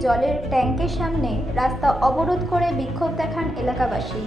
জলের ট্যাঙ্কের সামনে রাস্তা অবরোধ করে বিক্ষোভ দেখান এলাকাবাসী।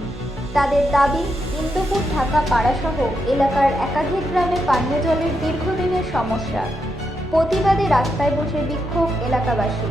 তাদের দাবি, ইন্দুপুর, ঢাকা, পাড়াসহ এলাকার একাধিক গ্রামে পানীয় জলের দীর্ঘদিনের সমস্যা। প্রতিবাদে রাস্তায় বসে বিক্ষোভ এলাকাবাসী।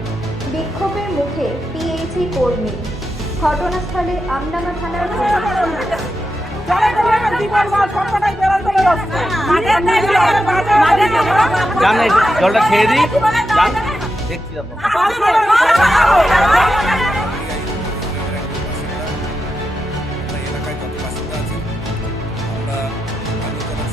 বিক্ষোভের মুখে পিএইচি কর্মী। ঘটনাস্থলে আমডাঙ্গা থানার জলটা খেয়ে দিই। দেখছি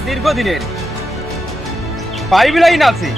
দীর্ঘদিনের। পাইপ লাইন আছে।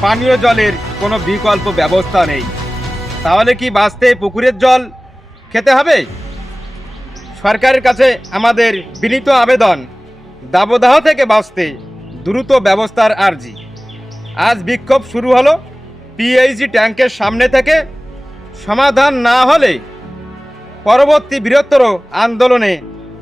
পানীয় জলের কোনো বিকল্প ব্যবস্থা নেই। তাহলে কি বাঁচতে পুকুরের জল খেতে হবে? সরকারের কাছে আমাদের বিনীত আবেদন, দাবদাহ থেকে বাঁচতে দ্রুত ব্যবস্থার আর্জি। আজ বিক্ষোভ শুরু হলো পিএইচজি ট্যাঙ্কের সামনে থেকে। সমাধান না হলে পরবর্তী বৃহত্তর আন্দোলনে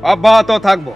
অব্যাহত থাকব।